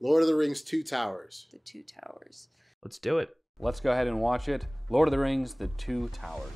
Lord of the Rings Two Towers. The Two Towers. Let's do it. Let's go ahead and watch it. Lord of the Rings: The Two Towers.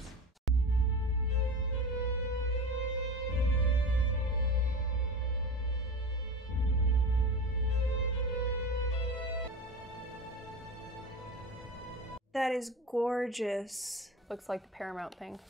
That is gorgeous. Looks like the Paramount thing.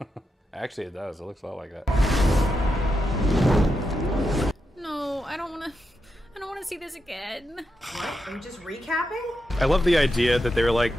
Actually, it does. It looks a lot like that. No, I don't want to. I want to see this again. What? Are we just recapping? I love the idea that they were like,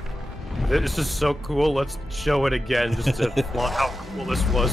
this is so cool, let's show it again just to flaunt how cool this was.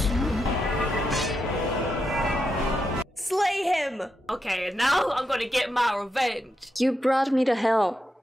Slay him! Okay, and now I'm gonna get my revenge. You brought me to hell.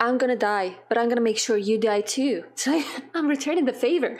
I'm gonna die, but I'm gonna make sure you die too. So I'm returning the favor.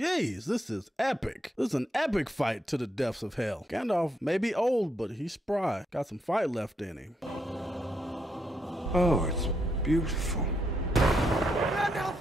Jeez, this is epic. This is an epic fight to the depths of hell. Gandalf may be old, but he's spry. Got some fight left in him. Oh, it's beautiful. Gandalf!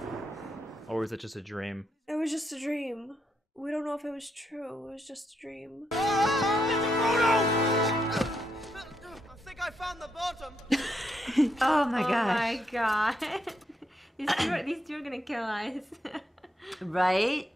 Or is it just a dream? It was just a dream. We don't know if it was true. It was just a dream. Ah, I think I found the bottom. Oh my Oh gosh. my god. these, two are, these two are gonna kill us. Right?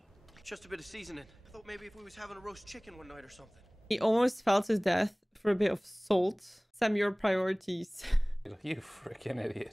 Just a bit of seasoning. I thought maybe if we was having a roast chicken one night or something. He almost felt his death for a bit of salt. Sam, your priorities. You freaking idiot.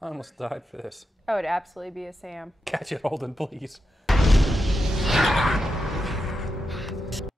I almost died for this. I would absolutely be a Sam. Catch it, Holden, please.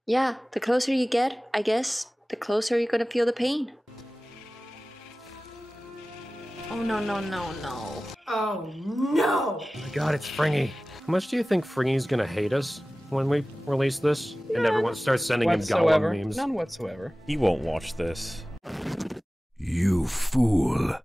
Yeah, the closer you get, I guess, the closer you're gonna feel the pain. Oh no no no no. Oh no! Oh my god, it's Fringy. How much do you think Fringy's gonna hate us when we release this? And everyone starts sending him Whatsoever. Gollum memes. None whatsoever. He won't watch this. You fool.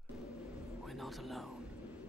We're not alone.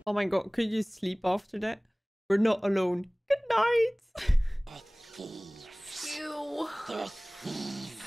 Oh my god, could you sleep after that? We're not alone. Good night. Ew.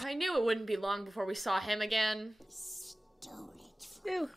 I knew it wouldn't be long before we saw him again. Ew.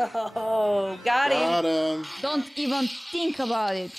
Oh, got him. Got him. Don't even think about it.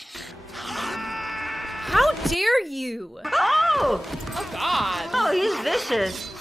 How dare you? Oh! Oh god. Oh, he's vicious.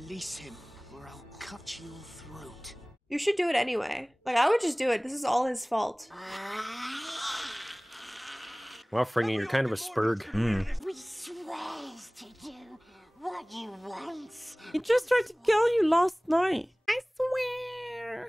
Release him, or I'll cut your throat. You should do it anyway. Like, I would just do it. This is all his fault. Well, Fringy, you're kind of a spurg. We swears to do what you want. He just tried to kill you last night. I swear.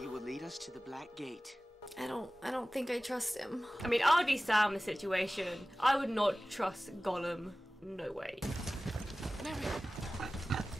You will lead us to the Black Gate. I don't I don't think I trust him. I mean, I would be Sam in the situation. I would not trust Gollum. No way.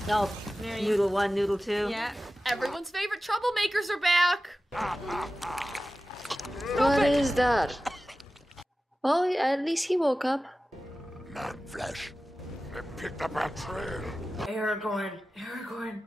No. Noodle one, noodle two. Yeah. Everyone's favorite troublemakers are back. What is that? Well, at least he woke up. Man flesh. They picked up our trail. Aragorn, Aragorn.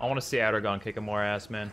I want to see Aragorn kicking more ass, man.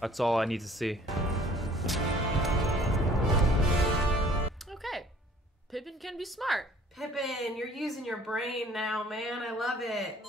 That's all I need to see. Okay. Pippin can be smart. Pippin, you're using your brain now, man. I love it.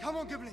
Come on, Gimli.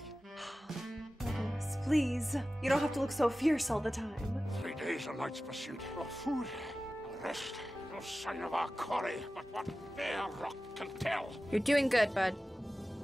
Yes, Please. You don't have to look so fierce all the time. Three days of night's pursuit. No food, no rest, no sign of our quarry, but what bare rock can tell. You're doing good, bud.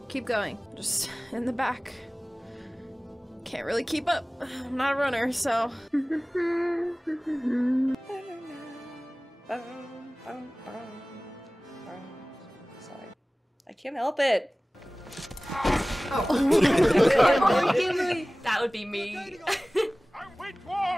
Keep going. Just in the back. Can't really keep up. I'm not a runner, so. Sorry. I can't help it. Oh. that would be me.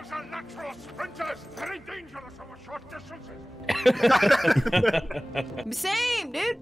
White walls are natural sprinters, very dangerous over short distances. Same, dude.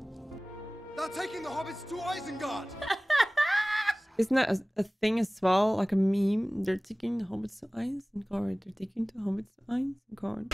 They're taking the hobbits to Isengard. Isn't that a, a thing as well? Like a meme? They're taking the hobbits to Isengard. They're taking the hobbits to Isengard.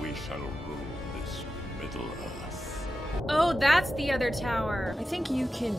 We shall rule this Middle Earth. Oh, that's the other tower. I think you can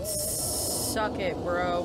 suck it, bro.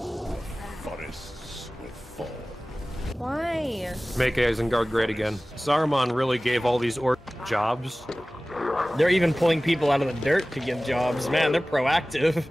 Forests will fall. Why? Make Isengard great again. Saruman really gave all these orcs jobs. They're even pulling people out of the dirt to give jobs. Man, they're proactive.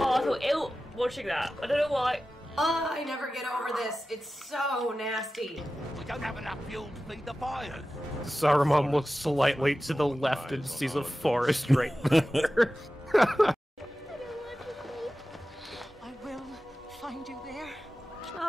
Oh, I feel ill watching that. I don't know why. Oh, I never get over this. It's so nasty. We don't have enough fuel to feed the fires. Saruman looks slightly to the left and sees a forest right there.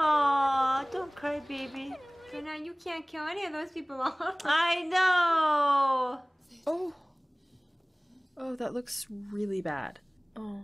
Aw, don't cry, baby. now you can't kill any of those people off. I know. Oh. Oh, that looks really bad. Oh.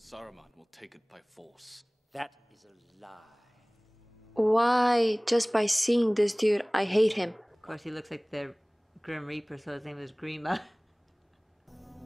Saruman will take it by force. That is a lie. Why? Just by seeing this dude, I hate him. Of course, he looks like the Grim Reaper, so his name is Grima.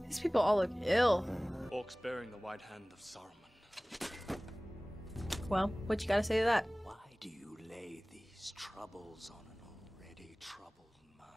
These people all look ill. Orcs bearing the white hand of Saruman. Well, what you gotta say to that? Why do you lay these troubles on an already troubled mind?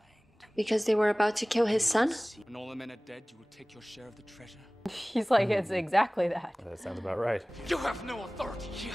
Because they were about to kill his son? When all the men are dead, you will take your share of the treasure. He's like, it's exactly that. That sounds about right. You have no authority here.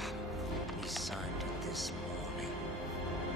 We signed it this morning.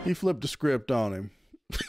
He flipped the script on him.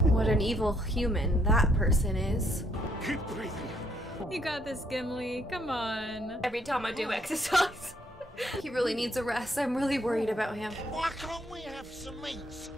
What an evil human that person is. Keep breathing. You got this, Gimli. Come on. Every time I do exercise. He really needs a rest. I'm really worried about him. Why can't we have some meat?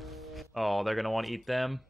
Oh, they're gonna want to eat them.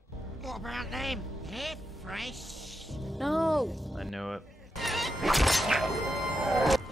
What about them? They're fresh. No. I knew it.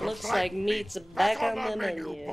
Looks like meat's back on the menu.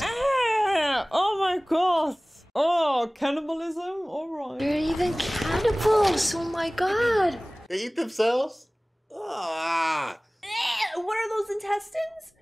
Ah! Oh my god! Oh, cannibalism? Alright. They're even cannibals! Oh my god! They eat themselves? Ah! Eh, What are those intestines?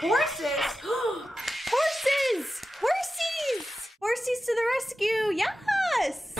Horses! Horses! Horsies! Horsies to the rescue! Yes!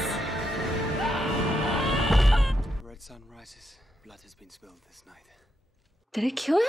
Red sun rises. Blood has been spilled this night. Did it kill him?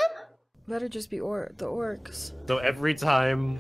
Better just be or the orcs. So every time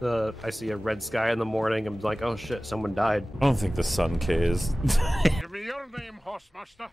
the I see a red sky in the morning, I'm like, oh shit, someone died. I don't think the sun cares. Give me your name, Horsemaster,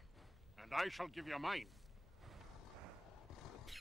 and I shall give you mine.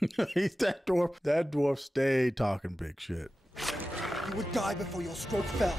He's that dwarf. That dwarf stayed talking big shit. You would die before your stroke fell.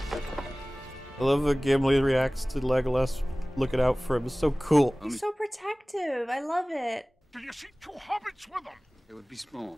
I love that Gimli reacts to Legolas looking out for him. It's so cool. He's so protective. I love it. Do you see two hobbits with them? They would be small.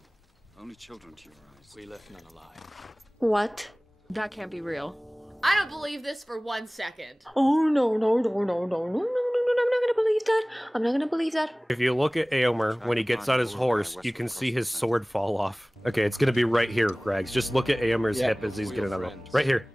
Only children to your eyes. We left none alive. What? That can't be real. I don't believe this for one second. Oh no no no no no no no no no no! I'm not gonna believe that. I'm not gonna believe that. If you look at Eomer when he gets on his horse, you can see his sword fall off. Okay, it's gonna be right here, Rags. Just look at Eomer's Yeah. hip as he's getting on it. Right here.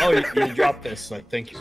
oh, you, you dropped this. Like, thank you.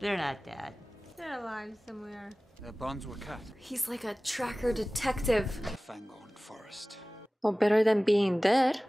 They're not dead. They're alive somewhere. Their bonds were cut. He's like a tracker detective. Fangorn Forest. Well, better than being dead.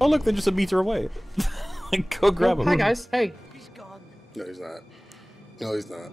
Oh look, they're just a meter away. like, go grab him. Hi guys. Hey. He's gone. No, he's not. No, he's not.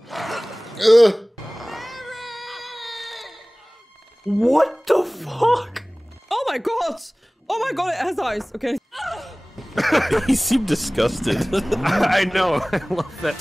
Ugh. What the fuck? Oh my god! Oh my god, it has eyes. Okay. he seemed disgusted. I know. I love that.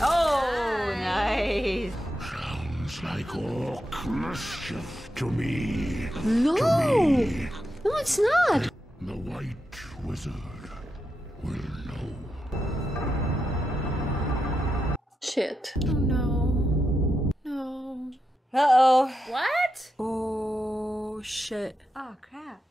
Oh, nice. Sounds like orc mischief to me. No! No, it's not! The White Wizard will know. Shit. Oh no. No. Uh-oh. What? Oh shit. Oh, crap.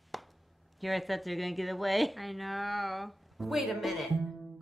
Here I thought they were gonna get away. I know. Wait a minute.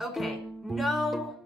Okay, no.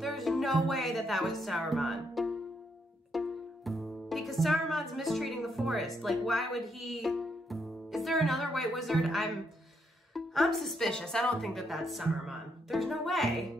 There's no way that that was Sauron. Because Sauron's mistreating the forest. Like, why would he? Is there another White Wizard? I'm, I'm suspicious. I don't think that that's Sauron. There's no way.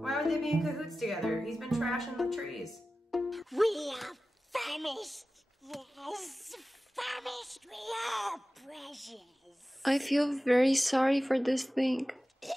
Why would they be in cahoots together? He's been trashing the trees. We are famished. Yes, famished we are, precious. I feel very sorry for this thing. It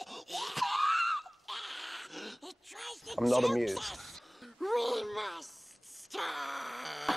tries to I'm not amused. We must stop.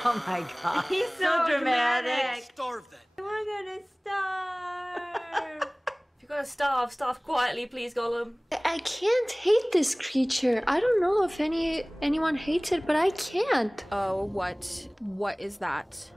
Oh my god. He's so so dramatic. dramatic. Starve then. We're gonna starve. If you gonna starve. Starve quietly, please, Gollum. I- I can't hate this creature. I don't know if any anyone hates it, but I can't. Oh, what? What is that?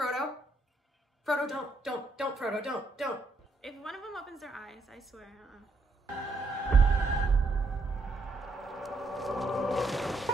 Frodo? Frodo, don't, don't, don't, Frodo, don't, don't. If one of them opens their eyes, I swear. Uh-uh.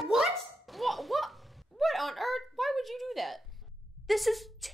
What? What? What? What on earth? Why would you do that? This is. T-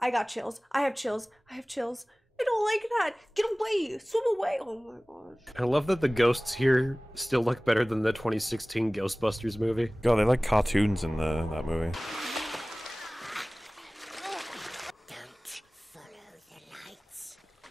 I got chills. I have chills. I have chills. I don't like that. Get away. Swim away. Oh my gosh. I love that the ghosts here still look better than the 2016 Ghostbusters movie. God, they like cartoons in the that movie.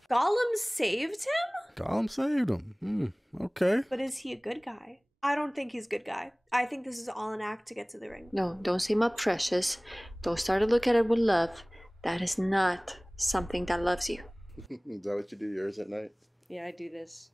Gollum saved him? Gollum saved him. Hmm. Okay. But is he a good guy? I don't think he's a good guy. I think this is all an act to get to the ring. No, don't say my precious. Don't start to look at it with love. That is not something that loves you. is that what you do yours at night? Yeah, I do this.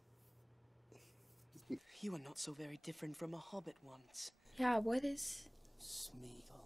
You are not so very different from a hobbit once. Yeah, what is Smeagol.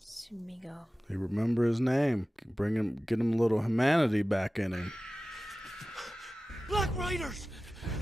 Smeagol? He remember his name. Bring him, get him a little humanity back in him. Black Riders!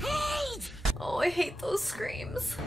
Hide! Oh, I hate those screams.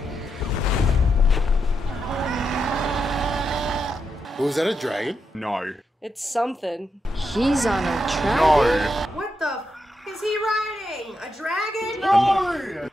Was that a dragon? No. It's something. He's on a track. What the f- is he riding? A dragon? No!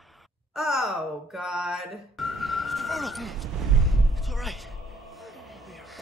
Oh, God. It's alright.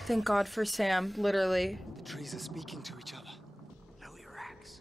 Thank God for Sam, literally. The trees are speaking to each other. Lower your axe.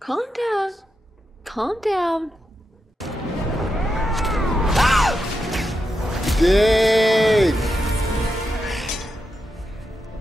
Calm down. Calm down. Ah! Dang!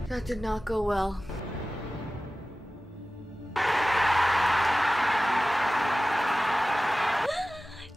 That did not go well.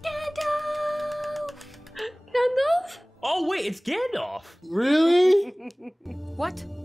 Gandalf? Gandalf? Oh wait, it's Gandalf. Really? What? What?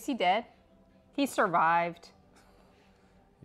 Is he dead? He survived.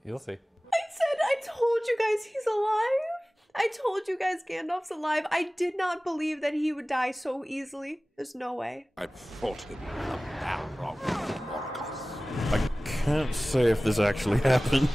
You'll see. I said, I told you guys he's alive. I told you guys Gandalf's alive. I did not believe that he would die so easily. There's no way. I fought him in the Balrog of Morgoth. I can't say if this actually happened.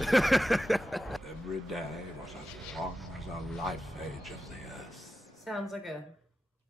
Every day was as strong as a life age of the earth. Sounds like a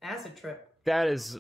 acid trip. That is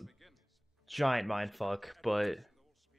giant mindfuck, but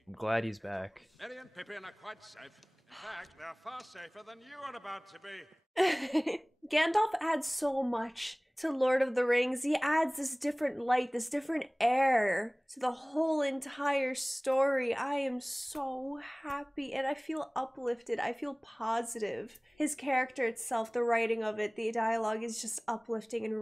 I'm glad he's back. Merry and Pippin are quite safe. In fact, they're far safer than you are about to be. Gandalf adds so much to Lord of the Rings. He adds this different light, this different air to the whole entire story. I am so happy and I feel uplifted. I feel positive. His character itself, the writing of it, the dialogue is just uplifting and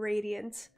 radiant.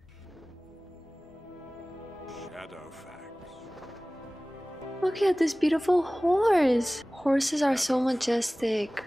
Shadowfax. Look at this beautiful horse. Horses are so majestic.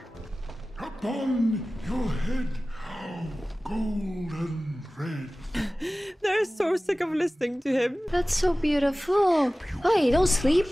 Upon your head, how golden red. They're so sick of listening to him. That's so beautiful. Hey, don't sleep.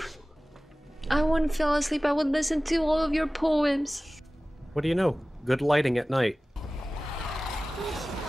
I wouldn't fall asleep. I would listen to all of your poems. What do you know? Good lighting at night. What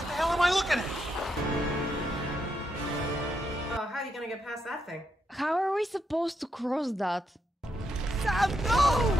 the hell am I looking at? Oh, how are you gonna get past that thing? How are we supposed to cross that? Sam, no!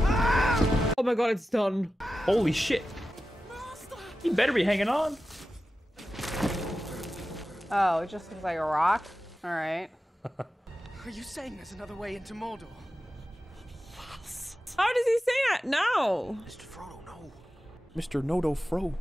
Oh my god, it's done. Holy shit. You better be hanging on. Oh, it just looks like a rock? Alright. Are you saying there's another way into Mordor? Yes. How does he say that now? Mr. Frodo, no. Mr. Nodo Fro.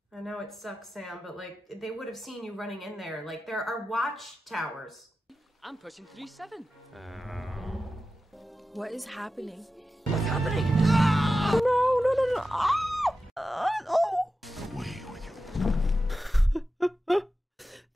I know it sucks, Sam, but like they would have seen you running in there. Like there are watchtowers. I'm pushing 3-7. What is happening? What's happening? No, no, no, no. Ah! Uh, oh. that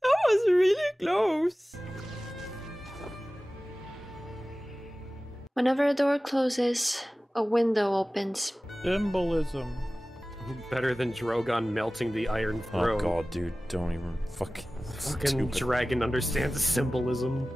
was really close. Whenever a door closes, a window opens. Symbolism. Better than Drogon melting the Iron Throne. Oh Throne. god, dude, don't even fucking. Fucking stupid. dragon understands symbolism.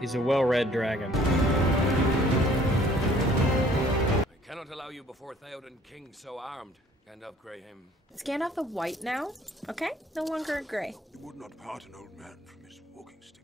He's a well-read dragon. I cannot allow allow you before Theoden King so armed. Gandalf Greyhame. Is off the white now? Okay, no longer gray. You would not part an old man from his walking stick.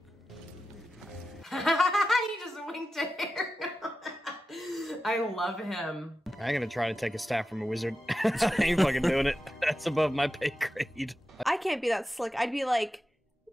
he just winked at Aragorn. I love him. I'm gonna try to take a staff from a wizard. I ain't fucking doing it. That's above my pay grade. I can't be that slick. I'd be like,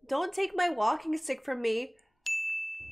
don't take my walking stick from me.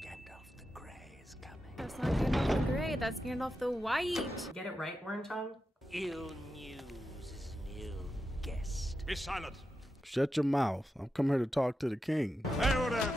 Gandalf the Grey is coming. That's not Gandalf the gray, that's Gandalf the white. Get it right, Worm Tongue? Ill news is an ill guest. Be silent. Shut your mouth. I'm coming here to talk to the king. Theoden!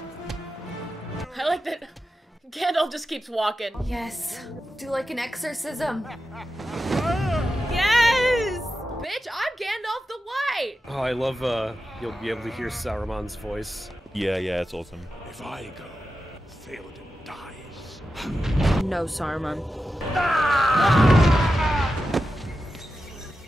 I like that Gandalf just keeps walking. Yes. Do like an exorcism. Yes! Bitch, I'm Gandalf the White! Oh, I love uh you'll be able to hear Saruman's voice. Yeah, yeah, it's awesome. If I go, Theoden dies. No, Saruman.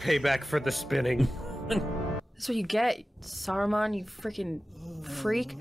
Payback for the spinning. That's what you get, Saruman, you freaking freak.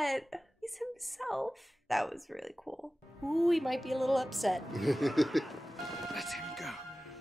That. He's himself. That was really cool. Ooh, he might be a little upset. Let him go.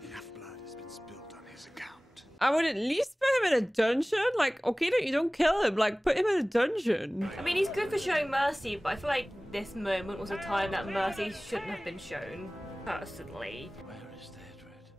Enough blood has been spilled on his account. I would at least put him in a dungeon. Like, okay don't, you don't kill him, like put him in a dungeon. I mean, he's good for showing mercy, but I feel like this moment was a time that mercy shouldn't have been shown, personally. Where is Theodred?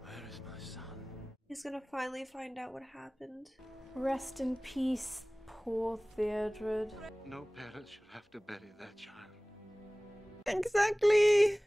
Where is my son? He's gonna finally find out what happened. Rest in peace, poor Theodred. No parent should have to bury their child. Exactly.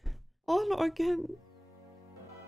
Oh, not again.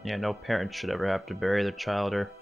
Yeah, no parent should ever have to bury their child or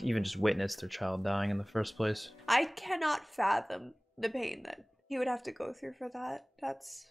even just witness their child dying in the first place. I cannot fathom the pain that he would have to go through for that. That's.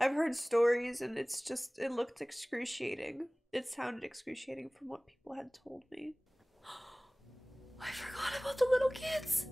I've heard stories and it's just. It looked excruciating. It sounded excruciating from what people had told me. I forgot about the little kids!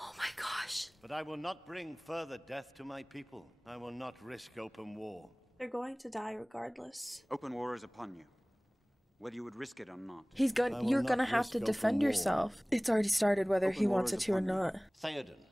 Oh my gosh. But I will not bring further death to my people. I will not risk open war. They're going to die regardless. Open war is upon you. Whether you would risk it or not. He's I gonna. will You're gonna have to open defend war. yourself. It's already started, whether he Open war wants it to or not. Theoden,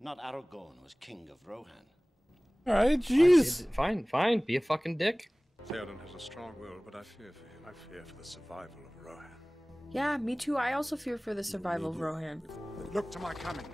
not Aragorn, was king of Rohan. Alright, jeez. Fine, fine. Be a fucking dick. Theoden has a strong will, but I fear for him. I fear for the survival of Rohan. Yeah, me too. I also fear for the survival of Rohan. Look to my coming.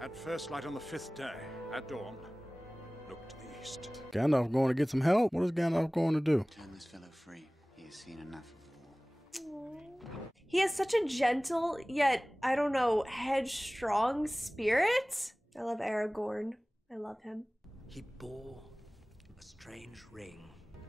At first light on the fifth day, at dawn, look to the east. Gandalf going to get some help? What is Gandalf going to do? Turn this fellow free. He has seen enough of war. He has such a gentle, yet, I don't know, headstrong spirit. I love Aragorn. I love him. He bore a strange ring,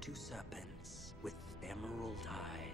two serpents with emerald eyes.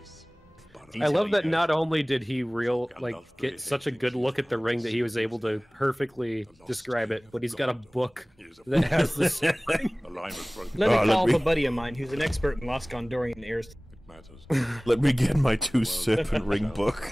I love that not only did he real like get such a good look at the ring that he was able to perfectly describe it, but he's got a book that has the same ring. Let me Oh, let call me- up a buddy of mine who's an expert in Lost Gondorian heirs. Let me get my two serpent ring book.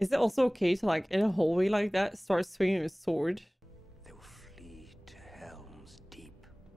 Is it also okay to like in a hallway like that start swinging a sword?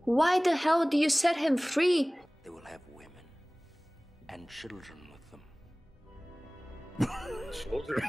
Why the hell do you set him free? They will have women and children with them. children?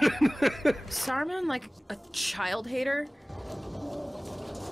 Saruman, like a child hater.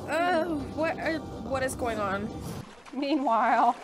Oh, what? Uh, what is going on? Meanwhile,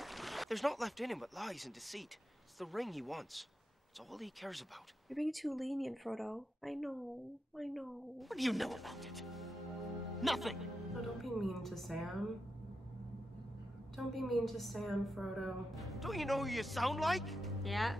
There's not left in him but lies and deceit. It's the ring he wants. It's all he cares about. You're being too lenient, Frodo. I know. I know. What do you know about it? Nothing. Oh, don't be mean to Sam. Don't be mean to Sam, Frodo. Don't you know who you sound like? Yeah.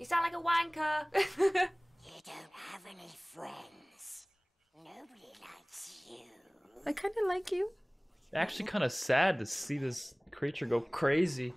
You sound like a wanker. You don't have any friends. Nobody likes you. I kind of like you. Actually, kind of sad to see this creature go crazy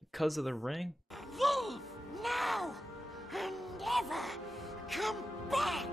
because of the ring. Leave now and never come back.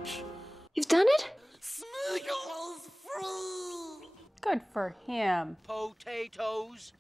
You've done it? Smeagol is free. good for him. Potatoes.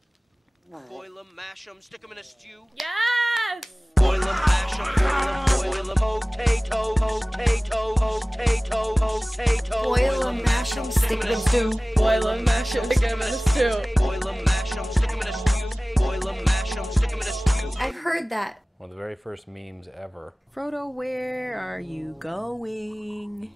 Boil 'em, mash 'em, stick 'em in a stew. yes! Boil 'em, mash 'em, boil 'em, boil 'em. Potato, potato, potato, potato. Boil 'em, mash 'em, stick 'em in a stew. Boil 'em, mash 'em, stick 'em in a stew. Boil 'em, mash 'em, stick 'em in a stew. Boil 'em, mash 'em, stick 'em in a stew. I've heard that. One of the very first memes ever. Frodo, where are you going?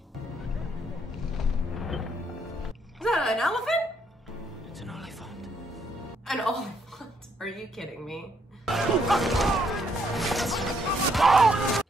Is that an elephant? It's an elephant. An elephant? Are you kidding me? Who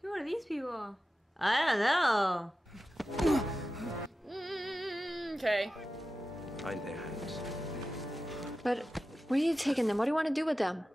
are these people? I don't know. Mm, okay. Bind their hands. But where are you taking them? What do you want to do with them?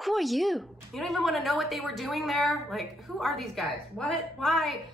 Who are you? You don't even want to know what they were doing there? Like, who are these guys? What? Why?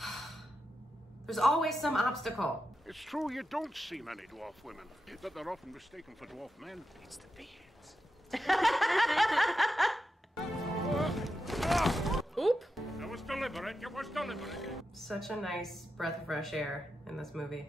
There's always some obstacle. It's true you don't see many dwarf women, but they're often mistaken for dwarf men. It's the beards. Oop. It was deliberate, it was deliberate. Such a nice breath of fresh air in this movie.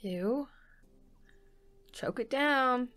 Ew. Choke it down.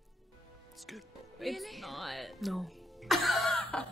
It's good. It's not. No.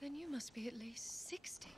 Then you must be at least 60.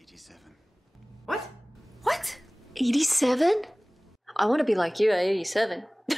87. What? What? 87? I want to be like you at 87.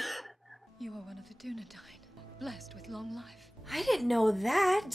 You are one of the Dunedain, blessed with long life. I didn't know that.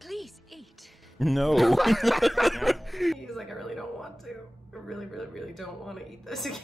Please eat. No. He's like, I really don't want to. I really, really, really don't want to eat this again.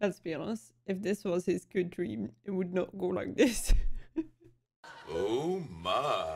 Let's be honest, if this was his good dream, it would not go like this. Oh my.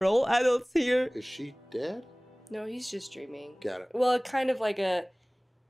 We're all adults here. Is she dead? No, he's just dreaming. Got it. Well, kind of like a,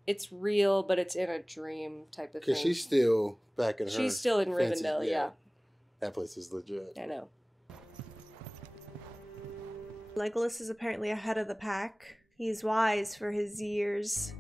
it's real, but it's in a dream type of thing. Because she's still back in her. She's still in fancy- Rivendell, yeah. That place is legit. I know. Legolas is apparently ahead of the pack. He's wise for his years.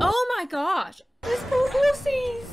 Oh my gosh! There's both horses!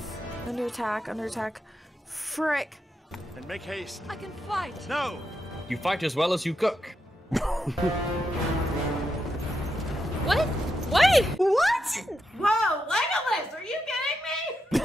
Under attack, under attack. Frick. Then make haste. I can fight. No! You fight as well as you cook. What? What? What? Whoa, Legolas, are you kidding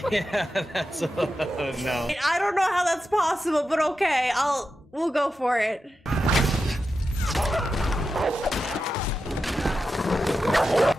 me? yeah, that's uh, no. I don't know how that's possible, but okay, I'll we'll go for it.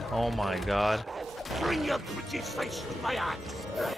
Oh my god. Bring your pretty face to my eye.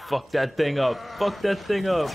Fuck that thing up. Fuck that thing up.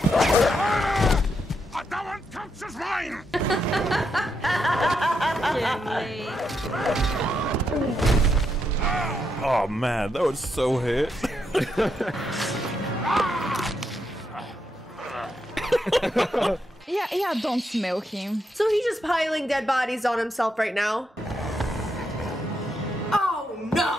And that one counts as mine! Oh man, that was so hit. Yeah, yeah, don't smell him. So he's just piling dead bodies on himself right now.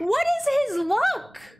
What is his luck?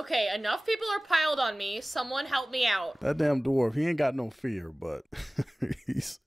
Okay, enough people are piled on me. Someone help me out. That damn dwarf, he ain't got no fear, but he's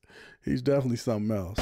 he's definitely something else.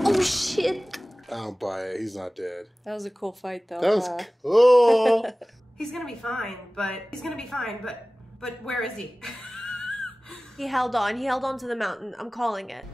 Oh shit. I don't buy it. He's not dead. That was a cool fight, though. That was huh? cool. He's gonna be fine, but he's gonna be fine, but but where is he? He held on. He held on to the mountain. I'm calling it.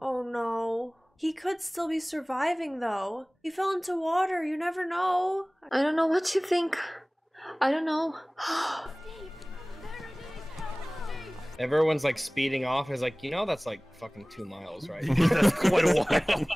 Oh no. He could still be surviving though. He fell into water. You never know. I don't know what you think. I don't know. Everyone's like speeding off. Is like, you know, that's like fucking two miles, right? That's quite a while.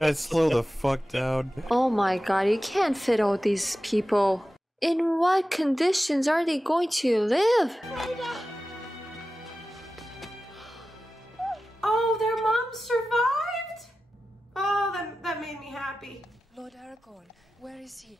Guys, slow the fuck down. Oh my god, you can't fit all these people. In what conditions are they going to live? Oh, their mom survived! Oh, that, that made me happy. Lord Aragorn, where is he?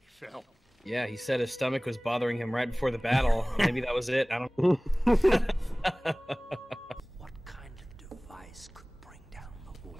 He fell. Yeah, he said his stomach was bothering him right before the battle. Maybe that was it. I don't know. What kind of device could bring down the wall.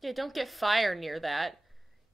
Yeah, don't get fire near that.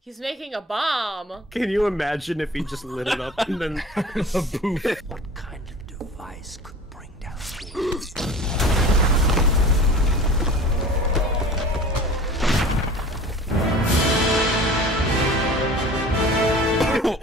He's making a bomb. Can you imagine if he just lit it up and then poof? What kind of device could bring down the wall?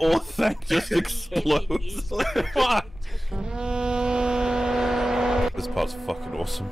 All that just explodes. Fuck. This part's fucking awesome.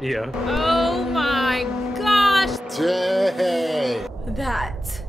Yeah. Oh my gosh! Dang. That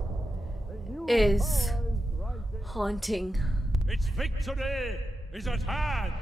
is haunting. Its victory is at hand!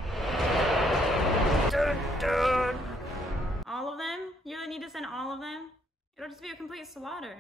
All of them? You really need to send all of them? It'll just be a complete slaughter.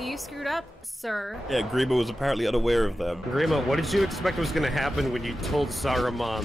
You screwed up, sir. Yeah, Grima was apparently unaware of them. Grima, what did you expect was going to happen when you told Saruman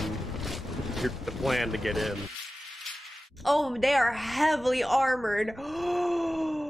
your, the plan to get in? Oh, they are heavily armored.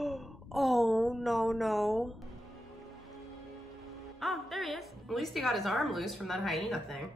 least he got his arm loose from that hyena thing.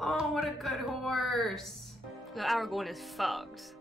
Oh, what a good horse. Look, Aragorn is fucked.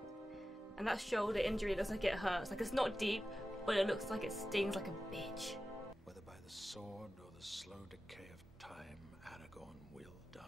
And that shoulder injury looks like it hurts. Like it's not deep, but it looks like it stings like a bitch. Whether by the sword or the slow decay of time, Aragorn will die.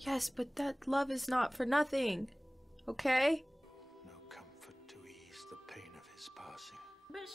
Yes, but that love is not for nothing. Okay?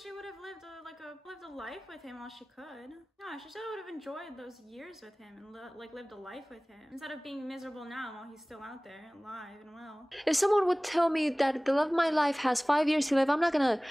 She would have lived a like a lived a life with him while she could. No, she still would have enjoyed those years with him and li- like lived a life with him instead of being miserable now while he's still out there alive and well. If someone would tell me that the love of my life has five years to live, I'm not gonna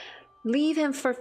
leave him for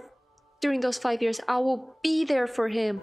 during those five years. I will be there for him.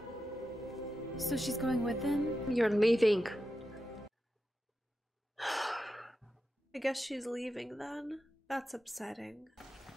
So she's going with him. You're leaving. I guess she's leaving then. That's upsetting.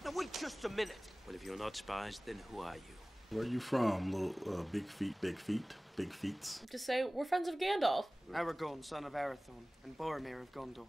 Now wait just a minute. Well, if you're not spies, then who are you? Where are you from, little uh, big feet, big feet, big feets? Just say we're friends of Gandalf. Aragorn, son of Arathorn, and Boromir of Gondor.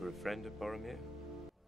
You're a friend of Boromir?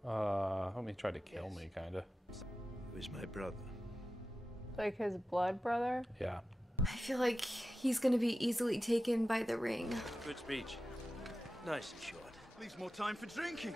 Uh, homie tried to kill me, kinda. He was my brother. Like his blood brother? Yeah. I feel like he's gonna be easily taken by the ring. Good speech. Nice and short. Leaves more time for drinking.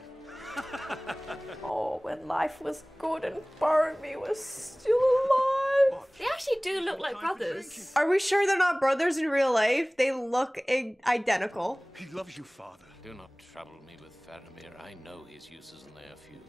Oh, when life was good and Boromir was still alive. They actually do look like brothers. Are we sure they're not brothers in real life? They look identical. He loves you, father. Do not trouble me with Faramir. I know his uses and they are few.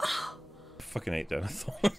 Fucking hate Denethor.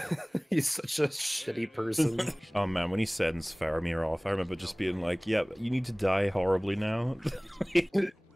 He's such a shitty person. oh man, when he sends Faramir off, I remember just being like, "Yeah, you need to die horribly now."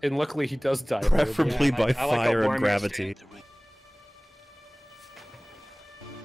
And luckily, he does die. Preferably horribly. by fire and gravity.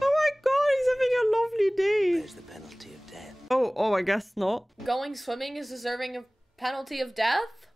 Oh my god, he's having a lovely day. There's the penalty of death. Oh, oh, I guess not. Going swimming is deserving of penalty of death?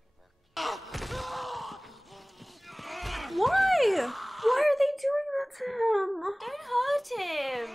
Why? Why are they doing that to him? Don't hurt him.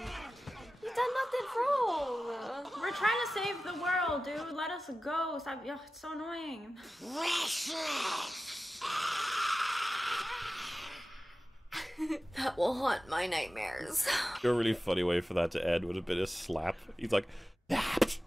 He's done nothing wrong. We're trying to save the world, dude. Let us go. Stop. Ugh, it's so annoying. that will haunt my nightmares. A really funny way for that to end would have been a slap. He's like, "Shut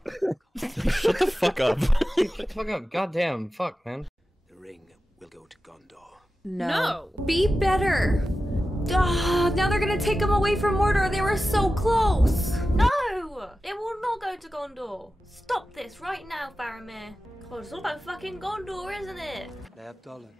the fuck up." Shut the fuck up. Goddamn. Fuck, man. The ring will go to Gondor. No. Be better. Ugh, now they're gonna take him away from Mordor. They were so close. No! It will not go to Gondor. Stop this right now, Faramir. God, it's all about fucking Gondor, isn't it? Le abdollen,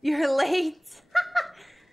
You're late.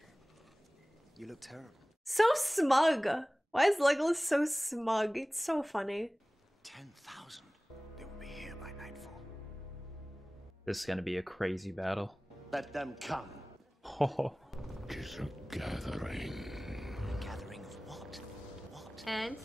you look terrible. So smug. Why is Legolas so smug? It's so funny. Ten thousand. They will be here by nightfall. This is gonna be a crazy battle. Let them come. Oh. Tis a gathering. Gathering of what? What? And?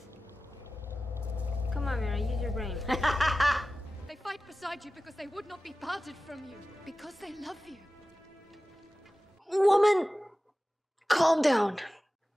Come on, Mira, use your brain. They fight beside you because they would not be parted from you, because they love you. Woman, calm down.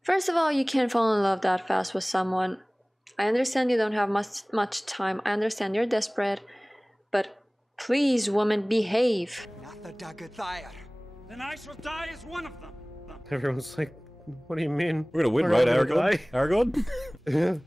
First of all, you can't fall in love that fast with someone. I understand you don't have much much time. I understand you're desperate, but please, woman, behave. Not the Dagathair. Then I shall die as one of them. Everyone's like, what do you mean? We're gonna win, We're right, all gonna Aragorn? die? Aragorn?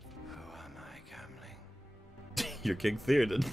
Yeah. You're King Theoden.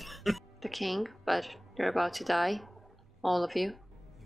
The king, but you're about to die. All of you.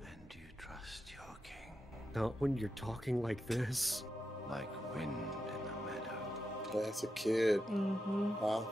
And you trust your king. Not when you're talking like this. Like wind in the meadow. That's a kid. Mm-hmm. Wow.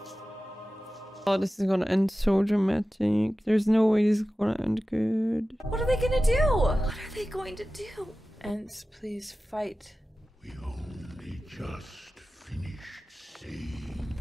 Oh, this is gonna end so dramatic. There's no way this is gonna end good. What are they gonna do? What are they going to do? Ents, please fight. We only just finished saying.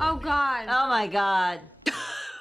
Oh god. Oh my god.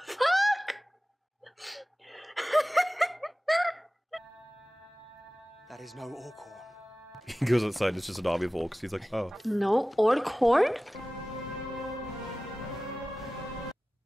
Fuck! That is no orc horn. He goes outside, it's just an army of orcs. He's like, oh. No, orc horn?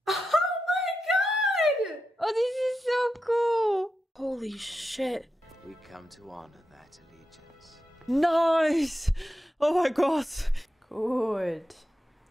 Oh my god! Oh, this is so cool. Holy shit. We come to honor that allegiance. Nice! Oh my god. Good.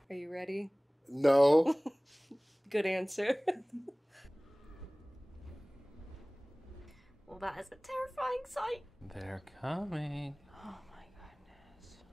Are you ready? No. Good answer. Well, that is a terrifying sight. They're coming. Oh my goodness.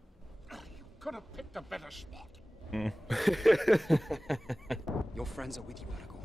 Oh, you could have picked a better spot. Your friends are with you, Aragorn.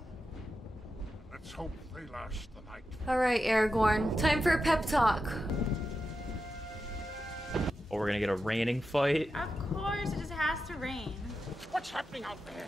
Let's hope they last the night. Alright, Aragorn. Time for a pep talk. Oh, we're gonna get a raining fight. Of course, it just has to rain. What's happening out there?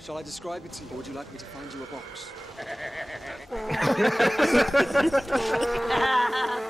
Shall I describe it to you, or would you like me to find you a box?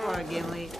Poor Gimli.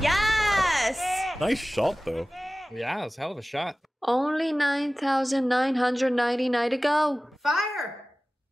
Yes! Nice shot, though. Yeah, it was a hell of a shot. Only 9,999 to go. Fire!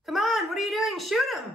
Come on, what are you doing? Shoot him!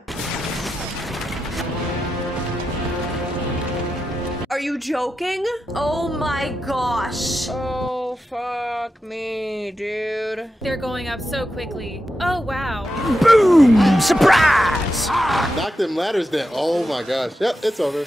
Are you joking? Oh my gosh. Oh, fuck me, dude. They're going up so quickly. Oh, wow. Boom! Surprise! Knock them ladders down. Oh my gosh. Yep, it's over.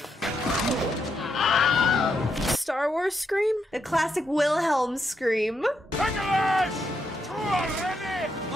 Star Wars scream? The classic Wilhelm scream. Legolas!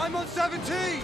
Two already! I'm on 17!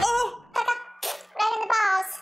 Oh!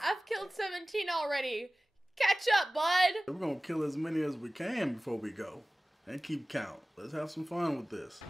I've killed 17 already. Catch up, bud. We're gonna kill as many as we can before we go. And keep count. Let's have some fun with this.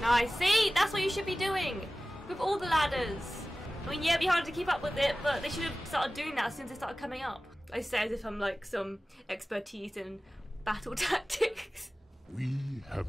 Nice. See, that's what you should be doing with all the ladders. I mean, yeah, it'd be hard to keep up with it, but they should have started doing that as soon as they started coming up. I say as if I'm like some expertise in battle tactics. We have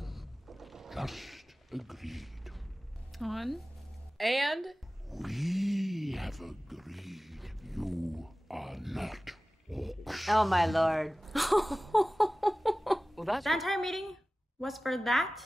just agreed. On. And. We have agreed you are not orcs. Oh my lord. Well, that's that entire meeting was for that.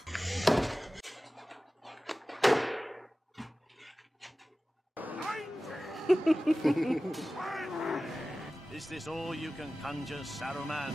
Is this all you can conjure, Saruman?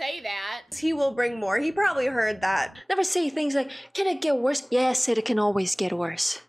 Don't say that. He will bring more. He probably heard that. Never say things like, can it get worse? Yes, it can always get worse.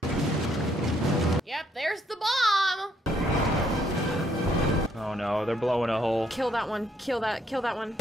Yep, there's the bomb. Oh no, they're blowing a hole. Kill that one. Kill that. Kill that one.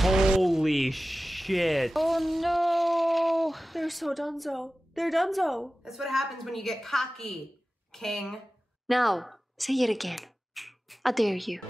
Holy shit. Oh no. They're so donezo. They're donezo. That's what happens when you get cocky, King. Now, say it again. I dare you.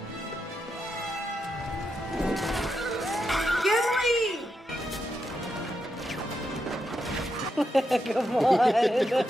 Gimli! Come on.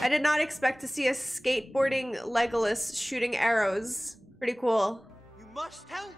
I did not expect to see a skateboarding Legolas shooting arrows. Pretty cool. You must help!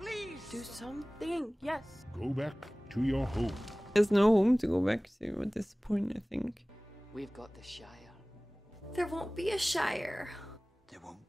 Please! Do something. Yes. Go back to your home. There's no home to go back to at this point, I think. We've got the Shire. There won't be a Shire. There won't be a Shire.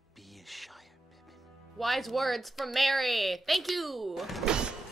Wise words from Mary. Thank you.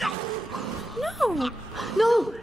No! No! No!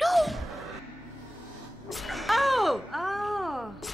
No! Oh! Oh!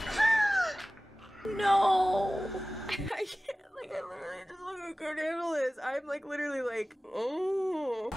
No. I can't. Like, I literally just look at good handle this. I'm like literally like, oh.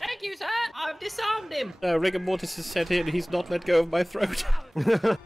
Thank you, sir. I've disarmed him. Uh, rigor mortis is set in. He's not let go of my throat.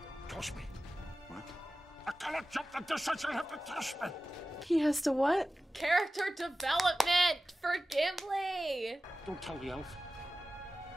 He has to what? Character development for Gimli. Don't tell the elf.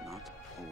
Not a word.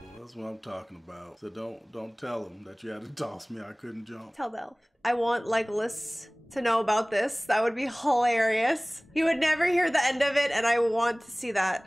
Well, that's what I'm talking about. So don't don't tell him that you had to toss me. I couldn't jump. Tell the elf. I want like Legolas to know about this. That would be hilarious. He would never hear the end of it, and I want to see that.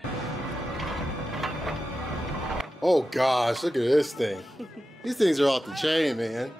Oh gosh, look at this thing. These things are off the chain, man.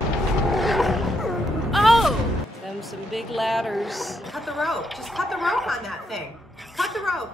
Them some big ladders. Cut the rope. Just cut the rope on that thing. Cut the rope.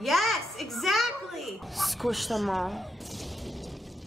Yes, exactly. Squish them all.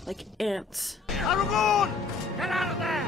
Like ants. Aragorn! Get out of there!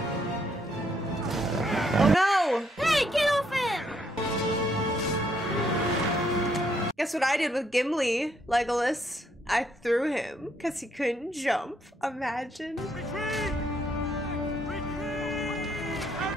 Oh no! Hey, get off him! Guess what I did with Gimli, Legolas? I threw him because he couldn't jump. Imagine.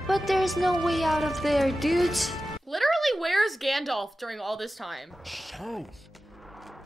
But there's no way out of there, dudes. Literally Literally, where's Gandalf during all this time? South.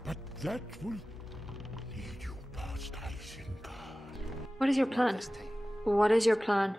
But that will lead you past Isengard. What is your plan? What is your plan?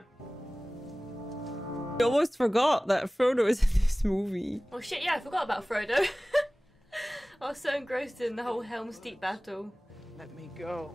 I almost forgot that Frodo is in this movie. Oh shit, yeah, I forgot about Frodo. I was so engrossed in the whole Helm's Deep battle. Let me go.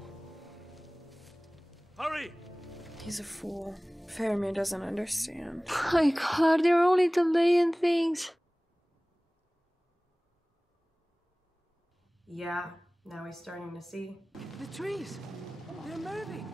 Hurry! He's a fool. Faramir doesn't understand. My god, they're only delaying things. Yeah, now he's starting to see. The trees. They're moving.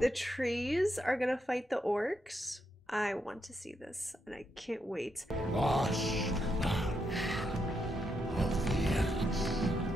The trees are gonna fight the orcs. I want to see this, and I can't wait.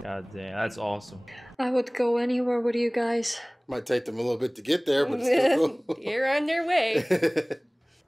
God damn, that's awesome. I would go anywhere with you guys. Might take them a little bit to get there, but it's still cool. You're on their way.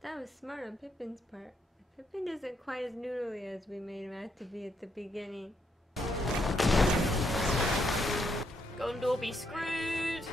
That was smart on Pippin's part. Pippin isn't quite as noodly as we made him out to be at the beginning. Gondor be screwed.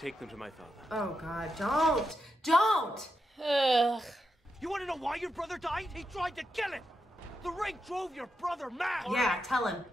Take them to my father. Oh god, don't! Don't! Ugh. You want to know why your brother died? He tried to kill him. The ring drove your brother mad. Yeah, tell him.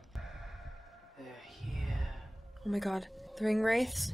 Oh my god. The ring wraiths?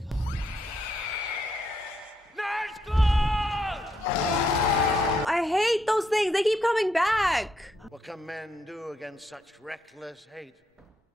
I hate those things. They keep coming back. What can men do against such reckless hate?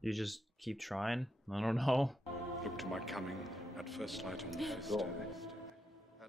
You just keep trying? I don't know. Look to my coming at first light on the first day.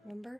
Remember?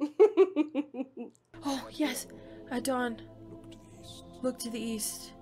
oh, yes. At dawn. Look to the east.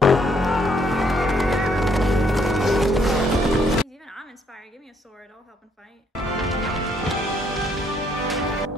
Even I'm inspired. Give me a sword. I'll help and fight.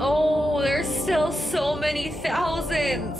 Oh, there's still so many thousands.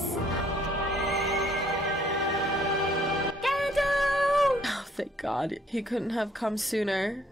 Gando! Oh, thank God. He couldn't have come sooner.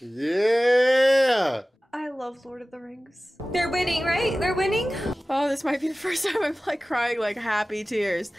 Yeah. I love Lord of the Rings. They're winning, right? They're winning? Oh, this might be the first time I'm like crying like happy tears.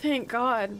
Thank God.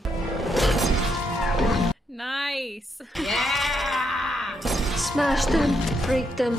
Nice. Yeah! Smash them, break them.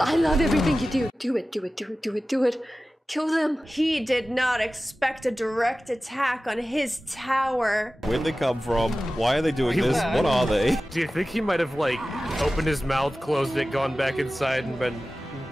I love everything you do. Do it, do it, do it, do it, do it. Kill them. He did not expect a direct attack on his tower. Where'd they come from? Why are they doing this? What are they? Do you think he might have like opened his mouth, closed it, gone back inside, and been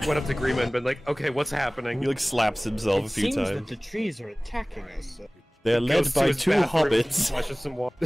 went up to Grima and been like, "Okay, what's happening?" He like slaps himself It a few seems that times. the trees are attacking us. They're led by two bathroom, hobbits. Flushes some water.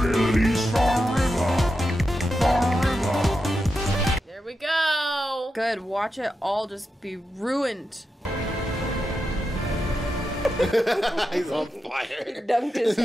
Release forever. There we go. Good. Watch it all just be ruined. He's on fire. He Dunked his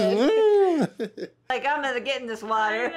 head. Like, I'm gonna get in this water.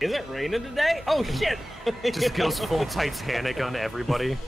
Is it raining today? Oh shit! Just goes full Titanic on everybody.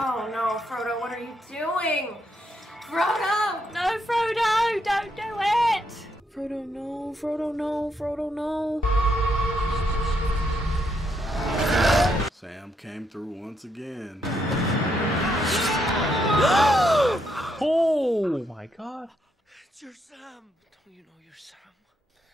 Oh no, Frodo, what are you doing? Frodo! No, Frodo! Don't do it! Frodo, no. Frodo, no. Frodo, no. Sam came through once again. oh my god. It's your Sam. Don't you know your Sam?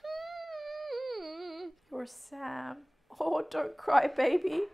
Hmm. You're Sam. Oh, don't cry, baby.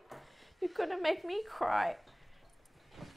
You're gonna make me cry.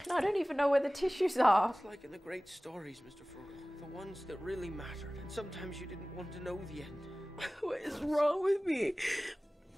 And I don't even know where the tissues are. It's like in the great stories, Mr. Frodo. The ones that really mattered. And sometimes you didn't want to know the end. What is wrong with me?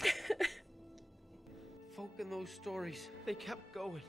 Folk in those stories, they kept going.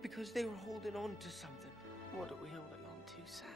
Because they were holding on to something. What are we holding on to, Sam?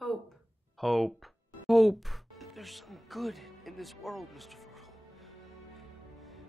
Hope. Hope. Hope. There's some good in this world, Mr. Frodo.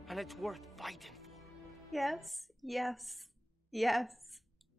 And it's worth fighting for. Yes, yes, yes.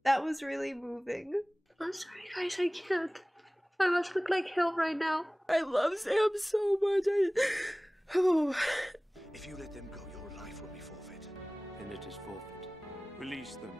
That was really moving. I'm sorry, guys. I can't. I must look like hell right now. I love Sam so much. I... Oh. If you let them go, your life will be forfeit. And it is forfeit. Release them.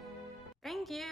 Thank you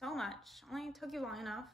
so much. Only took you long enough.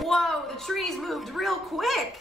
Whoa, the trees moved real quick.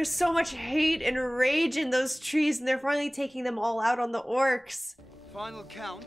There's so much hate and rage in those trees, and they're finally taking them all out on the orcs. Final count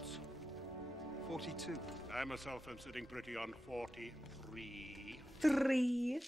42. I myself am sitting pretty on 43. Three.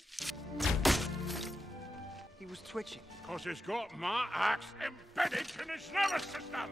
He was twitching. Because he's got my axe embedded in his nervous system.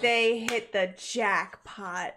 They hit the jackpot.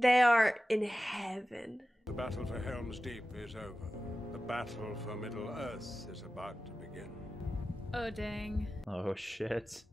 They are in heaven. the battle for Helm's Deep is over. The battle for Middle Earth is about to begin. Oh, dang. Oh shit.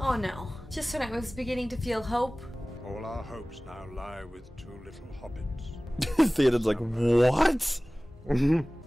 Oh no. Just when I was beginning to feel hope. All our hopes now lie with two little hobbits. Theoden's like, what?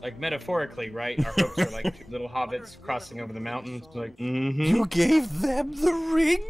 Like metaphorically, right? Our hopes are like two little hobbits crossing over the mountains. Like, mm-hmm. You gave them the ring?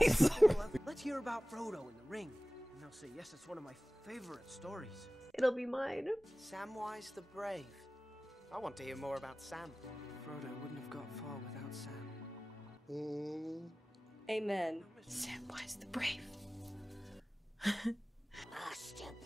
Let's hear about Frodo and the ring. And they'll say, yes, it's one of my favorite stories. It'll be mine. Samwise the Brave. I want to hear more about Sam. Frodo wouldn't have got far without Sam. Amen. Samwise the Brave. Master broke his promise.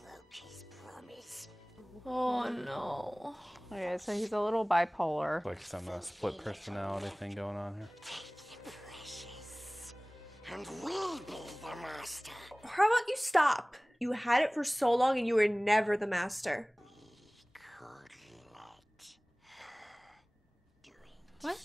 Oh no. Okay, so he's a little bipolar. Like some uh, split personality thing going on here. And we'll be the master. How about you stop? You had it for so long and you were never the master. What?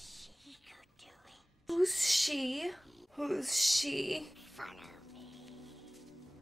Who's she? Who's she?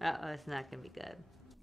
Uh oh, it's not gonna be good.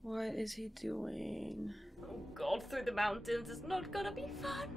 What is he doing? Oh god, through the mountains is not gonna be fun.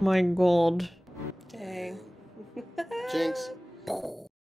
My god. Dang. Jinx.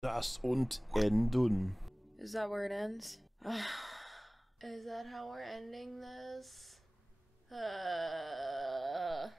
Das und enden. Is that where it ends? is that how we're ending this? Uh...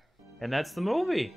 And that's the movie.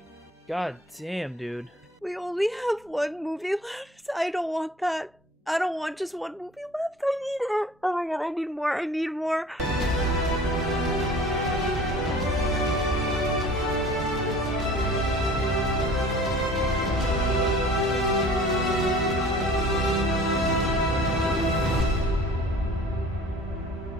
God damn, dude. We only have one movie left. I don't want that. I don't want just one movie left. I need it. Oh my god, I need more. I need more.